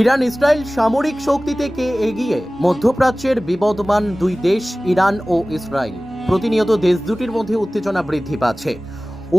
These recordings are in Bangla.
ইরান ইসরায়েল সামরিক শক্তি থেকে এগিয়ে? মধ্যপ্রাচ্যের বিবদমান দুই দেশ, ইরান ও ইসরায়েল। প্রতিনিয়ত দেশ দুটির মধ্যে উত্তেজনা বৃদ্ধি পাচ্ছে।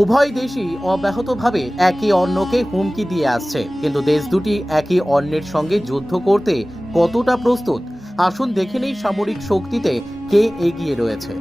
উভয় দেশই অব্যাহতভাবে একে অন্যকে হুমকি দিয়ে আসছে। কিন্তু দেশ দুটি একে অন্যের সঙ্গে যুদ্ধ করতে কতটা প্রস্তুত? আসুন দেখে নেই সামরিক শক্তিতে কে এগিয়ে রয়েছে।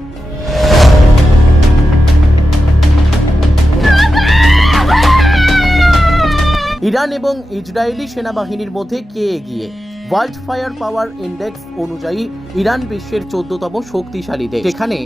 ইরান এবং ইসরায়েলি সেনাবাহিনীর মধ্যে কে এগিয়ে? ওয়ার্ল্ড ফায়ার পাওয়ার ইন্ডেক্স অনুযায়ী ইরান বিশ্বের চোদ্দতম শক্তিশালী দেশ। যেখানে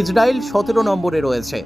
ইসরায়েল সতেরো নম্বরে রয়েছে।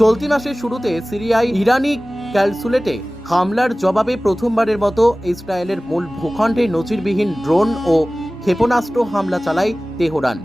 চলতি মাসের শুরুতে সিরিয়ায় ইরানি ক্যালসুলেটে হামলার জবাবে প্রথমবারের মতো ইসরায়েলের মূল ভূখণ্ডে নজিরবিহীন ড্রোন ও ক্ষেপণাস্ত্র হামলা চালায় তেহরান।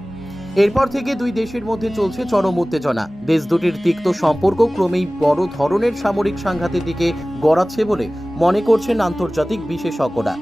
এরপর থেকে দুই দেশের মধ্যে চলছে চরম উত্তেজনা। দেশ দুটির তিক্ত সম্পর্ক ক্রমেই বড় ধরনের সামরিক সংঘাতের দিকে গড়াচ্ছে বলে মনে করছেন আন্তর্জাতিক বিশেষজ্ঞরা।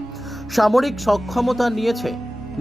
সামরিক সক্ষমতা নিয়েছে,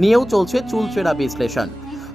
নিয়েও চলছে চুলচেরা বিশ্লেষণ।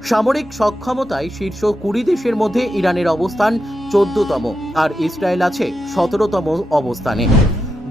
সামরিক সক্ষমতায় শীর্ষ কুড়ি দেশের মধ্যে ইরানের অবস্থান চোদ্দতম আর ইসরায়েল আছে সতেরোতম অবস্থানে।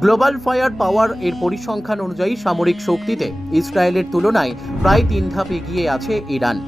গ্লোবাল ফায়ার পাওয়ার এর পরিসংখ্যান অনুযায়ী সামরিক শক্তিতে ইসরায়েলের তুলনায় প্রায় তিন ধাপ এগিয়ে আছে ইরান।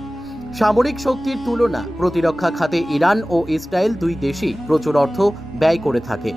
সামরিক শক্তির তুলনা প্রতিরক্ষা খাতে ইরান ও ইসরায়েল দুই দেশই প্রচুর অর্থ ব্যয় করে থাকে।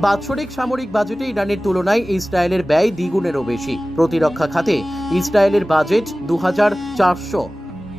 বাৎসরিক সামরিক বাজেটে ইরানের তুলনায় ইসরায়েলের ব্যয় দ্বিগুণেরও বেশি। প্রতিরক্ষা খাতে ইসরায়েলের বাজেট দু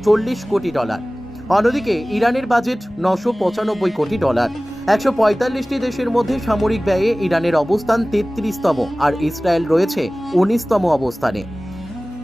চল্লিশ কোটি ডলার। অন্যদিকে ইরানের বাজেট নশো পঁচানব্বই কোটি ডলার। একশো পঁয়তাল্লিশটি দেশের মধ্যে সামরিক ব্যয়ে ইরানের অবস্থান তেত্রিশতম আর ইসরায়েল রয়েছে উনিশতম অবস্থানে।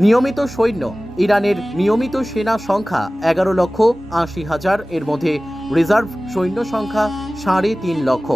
নিয়মিত সৈন্য, ইরানের নিয়মিত সেনা সংখ্যা এগারো লক্ষ আশি হাজার, এর মধ্যে রিজার্ভ সৈন্য সংখ্যা সাড়ে তিন লক্ষ।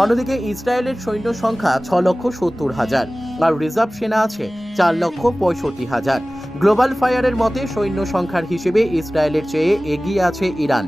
অন্যদিকে ইসরায়েলের সৈন্য সংখ্যা ছ লক্ষ সত্তর হাজার, আর রিজার্ভ সেনা আছে চার লক্ষ পঁয়ষট্টি হাজার। গ্লোবাল ফায়ারের মতে সৈন্য সংখ্যার হিসেবে ইসরায়েলের চেয়ে এগিয়ে আছে ইরান।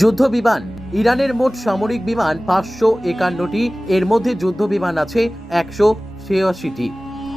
যুদ্ধ বিমান ইরানের মোট সামরিক বিমান পাঁচশো একান্নটি, এর মধ্যে যুদ্ধ বিমান আছে একশো ছিয়াশিটি।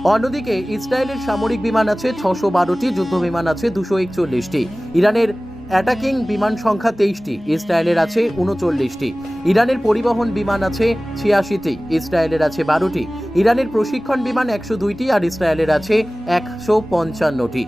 অন্যদিকে ইসরায়েলের সামরিক বিমান আছে ছশো বারোটি, যুদ্ধ বিমান আছে দুশো একচল্লিশটি। ইরানের অ্যাটাকিং বিমান সংখ্যা তেইশটি, ইসরায়েলের আছে উনচল্লিশটি। ইরানের পরিবহন বিমান আছে ছিয়াশিটি, ইসরায়েলের আছে বারোটি। ইরানের প্রশিক্ষণ বিমান একশো দুইটি আর ইসরায়েলের আছে একশো পঞ্চান্নটি।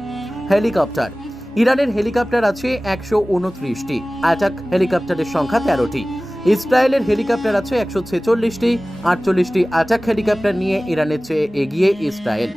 হেলিকপ্টার। ইরানের হেলিকপ্টার আছে একশো উনত্রিশটি। অ্যাটাক হেলিকপ্টারের সংখ্যা তেরোটি। ইসরায়েলের হেলিকপ্টার আছে একশো ছেচল্লিশটি, আটচল্লিশটি অ্যাটাক হেলিকপ্টার নিয়ে ইরানের চেয়ে এগিয়ে ইসরায়েল।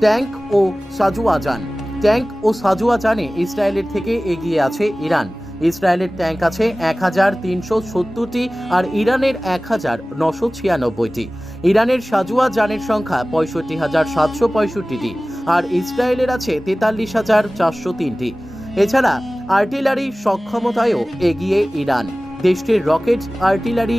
ট্যাঙ্ক ও সাজুয়াজান ট্যাঙ্ক ও সাজুয়া সাজুয়াজানে ইসরায়েলের থেকে এগিয়ে আছে ইরান। ইসরায়েলের ট্যাঙ্ক আছে এক হাজার তিনশো সত্তরটি আর ইরানের এক হাজার নশো ছিয়ানব্বইটি। ইরানের সাজুয়া যানের সংখ্যা পঁয়ষট্টি হাজার সাতশো পঁয়ষট্টিটি আর ইসরায়েলের আছে তেতাল্লিশ হাজার চারশো তিনটি। এছাড়া আর্টিলারি সক্ষমতায়ও এগিয়ে ইরান। দেশটির রকেট আর্টিলারি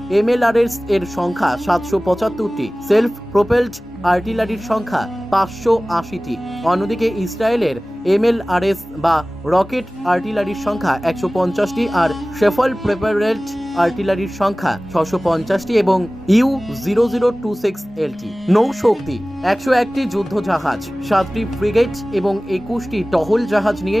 এমএলআরএস এর সংখ্যা সাতশো পঁচাত্তরটি সেলফ প্রোপেলড আর্টিলারির সংখ্যা পাঁচশো আশিটি। অন্যদিকে ইসরায়েলের এমএলআরএস বা রকেট আর্টিলারির সংখ্যা একশো পঞ্চাশটি আর শেফল প্রেপারেড আর্টিলারির সংখ্যা ছশো পঞ্চাশটি এবং U zero zero two six L T. নৌশক্তি, একশো একটি যুদ্ধ জাহাজ সাতটি ফ্রিগেট এবং একুশটি টহল জাহাজ নিয়ে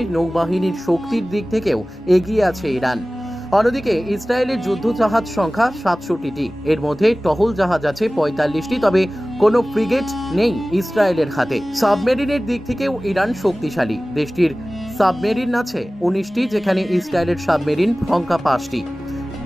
নৌবাহিনীর শক্তির দিক থেকেও এগিয়ে আছে ইরান। অন্যদিকে ইসরায়েলের যুদ্ধ জাহাজ সংখ্যা সাতষট্টিটি। এর মধ্যে টহল জাহাজ আছে পঁয়তাল্লিশটি, তবে কোনো ফ্রিগেট নেই ইসরায়েলের হাতে। সাবমেরিনের দিক থেকেও ইরান শক্তিশালী। দেশটির সাবমেরিন আছে উনিশটি, যেখানে ইসরায়েলের সাবমেরিন সংখ্যা পাঁচটি।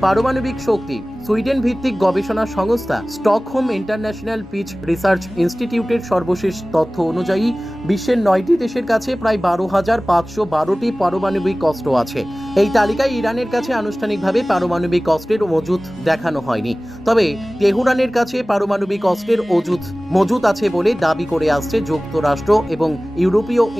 পারমাণবিক শক্তি সুইডেন ভিত্তিক গবেষণা সংস্থা স্টকহোম ইন্টারন্যাশনাল পিচ রিসার্চ ইনস্টিটিউটের সর্বশেষ তথ্য অনুযায়ী, বিশ্বের নয়টি দেশের কাছে প্রায় বারো হাজার পাঁচশো বারোটি পারমাণবিক অস্ত্র আছে। এই তালিকায় ইরানের কাছে আনুষ্ঠানিকভাবে পারমাণবিক অস্ত্রের মজুত দেখানো হয়নি। তবে তেহরানের কাছে পারমাণবিক অস্ত্রের অজুত মজুত আছে বলে দাবি করে আসছে যুক্তরাষ্ট্র এবং ইউরোপীয়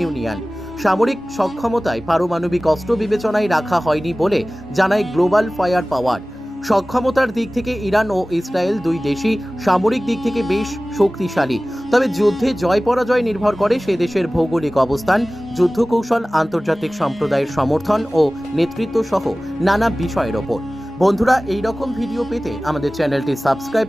ইউনিয়ন। সামরিক সক্ষমতায় পারমাণবিক অস্ত্র বিবেচনায় রাখা হয়নি বলে জানায় গ্লোবাল ফায়ার পাওয়ার। সক্ষমতার দিক থেকে ইরান ও ইসরায়েল দুই দেশই সামরিক দিক থেকে বেশ শক্তিশালী। তবে যুদ্ধে জয় পরাজয় নির্ভর করে সে দেশের ভৌগোলিক অবস্থান যুদ্ধ কৌশল আন্তর্জাতিক সম্প্রদায়ের সমর্থন ও নেতৃত্ব সহ নানা বিষয়ের ওপর। বন্ধুরা, এই রকম ভিডিও পেতে আমাদের চ্যানেলটি সাবস্ক্রাইব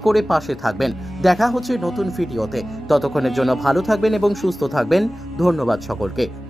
করে পাশে থাকবেন। দেখা হচ্ছে নতুন ভিডিওতে। ততক্ষণের জন্য ভালো থাকবেন এবং সুস্থ থাকবেন। ধন্যবাদ সকলকে।